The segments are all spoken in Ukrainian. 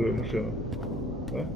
Диви, машина. Да?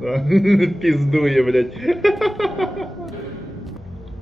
Да. Піздує, блядь.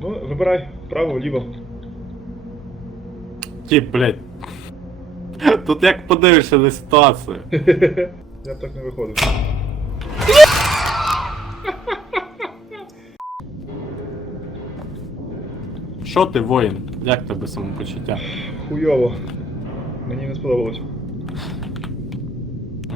ну, вибирай, вправо, вліво. Тіп, блядь. Тут як подивишся на ситуацію. Я б так не виходив. Що ти воїн? Як тебе самопочуття? Хуйово. Мені не сподобалось.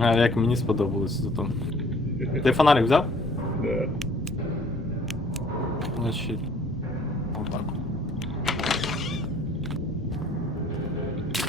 А, як мені сподобалось зато. Ти фонарик взяв? Да. Значить. Отак.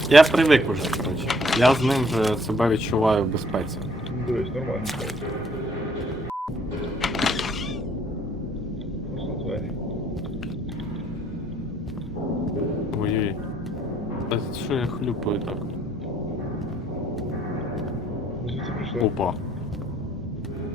Я привик уже, коротше. Я з ним вже себе відчуваю в безпеці. Дивись, нормально. Можна двері. Ой-ой. Та що я хлюпаю так? Звідси прийшли. Опа.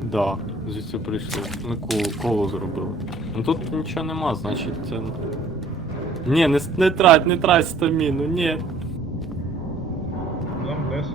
Да, звідси прийшли. Ми коло, коло зробили. Ну тут нічого нема, значить це. Ні, не, не трать, не трать стаміну, ні. Нам вниз.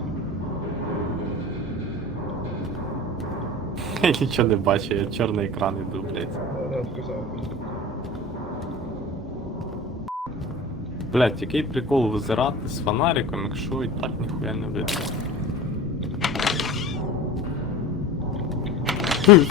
Я нічого не бачу, я чорний екран іду, блядь. Да, да, Блядь, який прикол визирати з фонариком, якщо і так ніхуя не видно.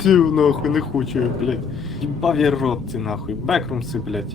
Сів нахуй, не хочу, я, блядь. Їбав я рот ці нахуй, бекрумси, блядь.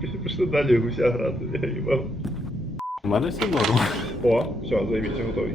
Пішли далі гуся грати, я їбав. У мене все норм. О, все, займіться, готові.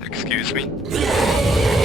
Excuse me.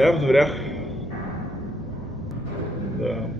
Я в дверях. Да.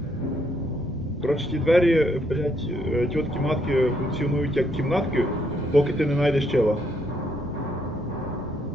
Коротше, ті двері, блядь, е, тітки матки функціонують як кімнатки, поки ти не знайдеш чела.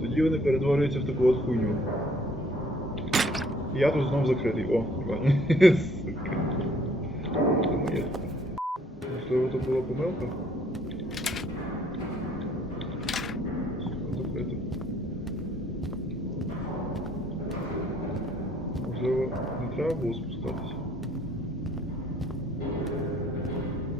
Тоді вони перетворюються в таку от хуйню. І я тут знов закритий. О. Сука. Це моє. Можливо, то була помилка? Закрито. Можливо, не треба було спускатися.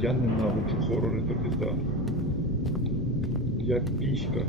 Я ненавиджу хорори та пізда. Як піська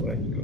маленька.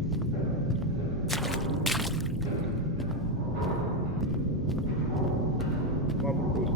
Тут.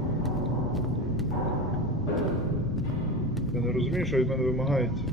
Я не розумію, що від мене вимагається.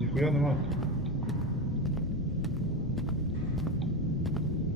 Ніхуя нема.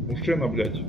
Мужчина, блядь.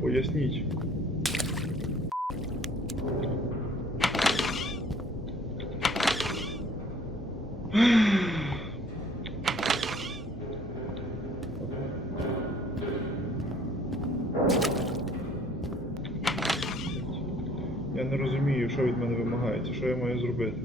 Поясніть. Я не розумію, що від мене вимагається, що я маю зробити.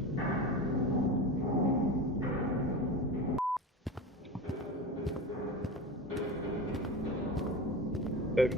Так.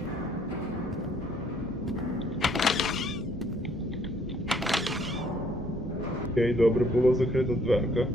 Окей, добре, була закрита дверка.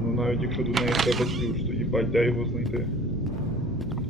Ну навіть якщо до неї треба ключ, то їбать, де його знайти.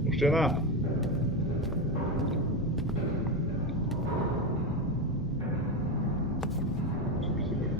Мужчина! Собі забери.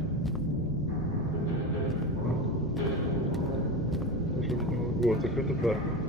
Ну, що від нього? О, закрита дверка.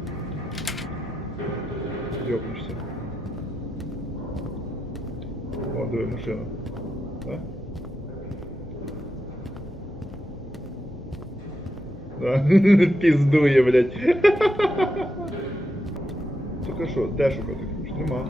Диви, машина. Да? Да. Піздує, блядь. Так а що, де шукати ключ? Нема.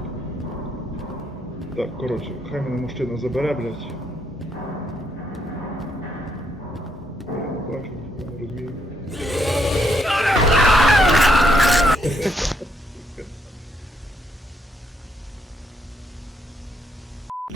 Так, коротше, хай мене мужчина забере, блядь. Я не бачу, я не розумію.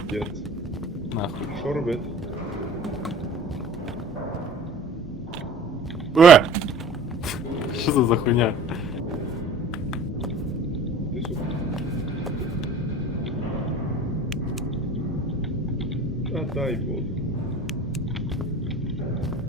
Піздець. Нахуй. Що робити? Е! Що це за хуйня? Ти дай Бог.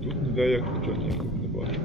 Тут не Де як включати ніяк не бачу.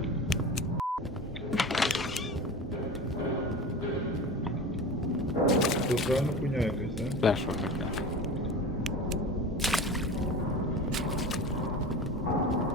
Тут реально хуйня якась, да? Те що таке?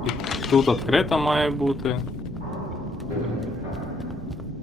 І Тут відкрита має бути.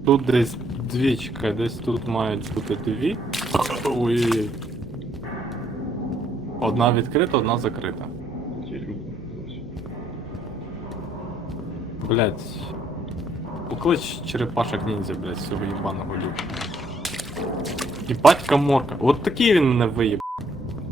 Тут десь дві, чекай, десь тут мають бути дві. Ой-ой-ой. Одна відкрита, одна закрита. Блять. Поклич черепашок ніндзя, блять, цього їбаного люку. Їбать каморка. От такий він мене виїб.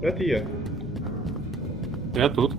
Де ти є? Я тут.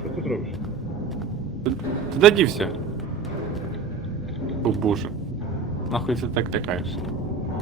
Що ти робиш? Де дівся? О боже. Нахуй це так лякаєш?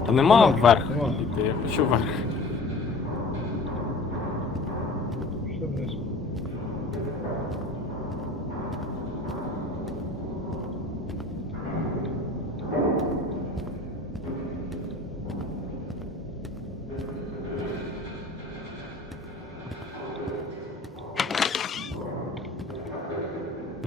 А нема Нема, вверх нема. я хочу вверх.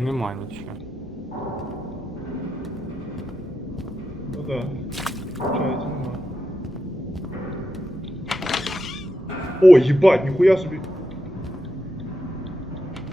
Нема нічого. Ну да. Получається, нема. О, їбать, ніхуя собі.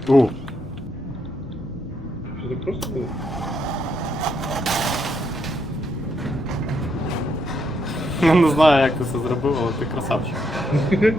О! Що так просто було? Я не знаю, як ти це зробив, але ти красавчик.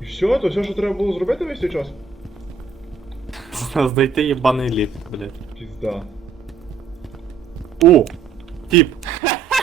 І все, то все, що треба було зробити весь цей час? Знайти їбаний ліфт, блядь. Пізда. О! Тип!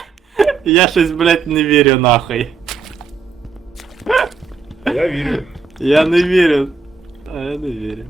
Я щось, блядь, не вірю нахуй. А я вірю. Я не вірю. А я не вірю.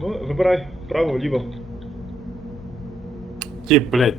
Ну, вибирай, право, ліво. Тип, блядь.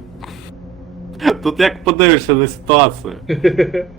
Тут як подивишся на ситуацію.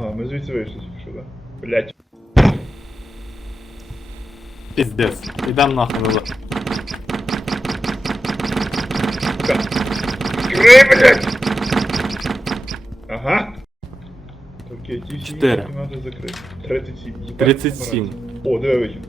Ага, ми звідси вийшли, що, да? Блять. Піздець. Ідем нахуй назад. Крий, блять! Ага. Окей, ті всі Чотири. кімнати закриті. 37. Їбать, 37. помирати. О, диви вихід.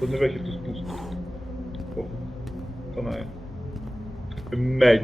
Тут не вихід, тут спуск. О, канає. Мег.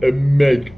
Мег.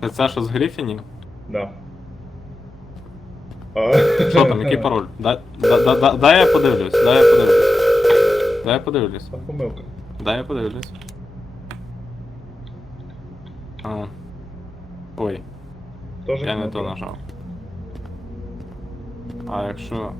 Це це що з Грифінів? Да. Що там, який пароль? Дай, да, да, да, дай я подивлюсь, дай я подивлюсь. Дай я подивлюсь. Там помилка. Дай я подивлюсь. А. Ой, Тоже я не то нажав. А якщо.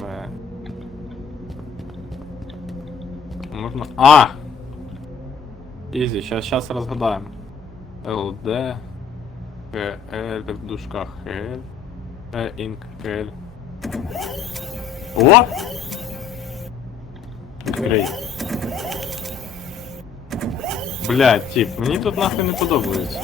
Б. Можна. А! Ізі, щас, щас розгадаємо. ЛД. КЛ в дужках Л. Е інк О! Відкрий. Блядь, тип, мені тут нахуй не подобається.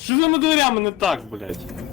Що з ними дверями не так, блядь?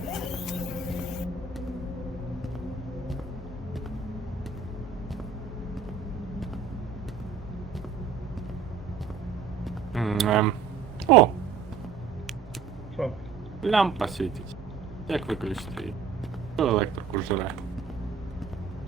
Ем. О, Що? лямпа світить. Як виключити її? Що електрику жре?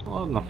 Ладно.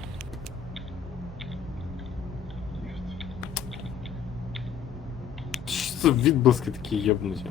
Що це відблиски такі єбнуті?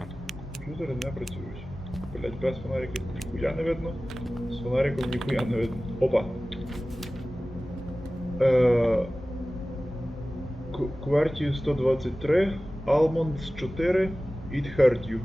Комп'ютери не працюють. Блять, без фонариків ніхуя не видно. З фонариком ніхуя не видно. Опа. Е, QWERTY 123, Almonds 4, It Heard You.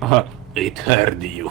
Ага. It heard you.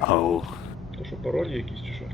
Ау. То що паролі якісь чи що?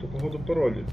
То походу паролі.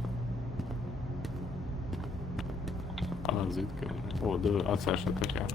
А звідки? О, диви, а це що таке?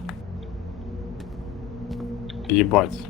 Єбать.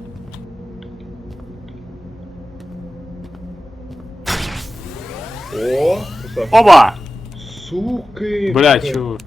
О, красавчик. Оба! Суки! Бля, чу.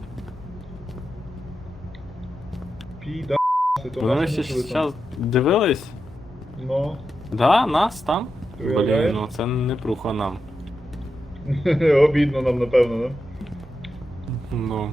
Піда. Вони ще зараз дивились? Ну, Да, нас там? Блін, ну це не пруха нам. Обідно нам, напевно, да? Ну.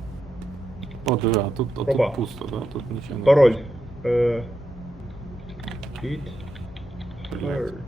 О, диви, а тут, а Опа. тут пусто, да? Тут нічого не. Пароль. Е, It Блядь. hurt you.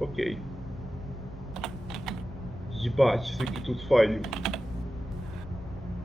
Окей. Єбать, скільки тут файлів.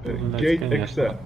Е, Блядь, Gate. Exe.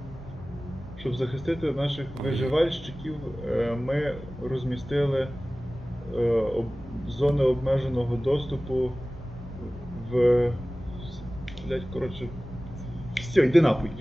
Щоб захистити наших виживальщиків, е, ми розмістили е, зони обмеженого доступу в. Блять, коротше. Все, йди нахуй.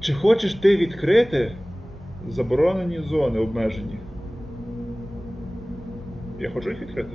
Чи хочеш ти відкрити заборонені зони обмежені? Я хочу їх відкрити.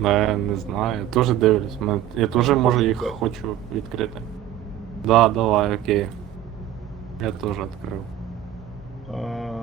Не, не знаю, я теж дивлюсь. Мен- Я теж можу їх хочу відкрити. Да, давай, окей. Я теж відкрив. А,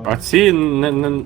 А ці не, не,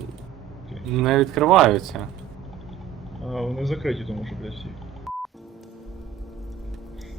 не відкриваються. а вони закриті, тому що, блядь, всі.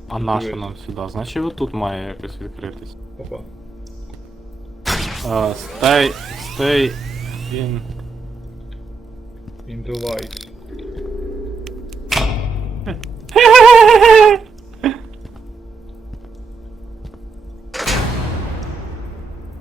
А на що Дивись. нам сюди? Значить отут має якось відкритись. Опа. Uh, stay, stay in. In the light.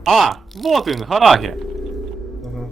А! Вот він, Гарагі! Ага.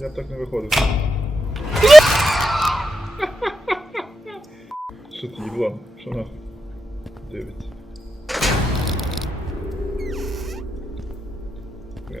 Я б так не виходив. Що ти їблан? Що нахуй? Дивиться. Я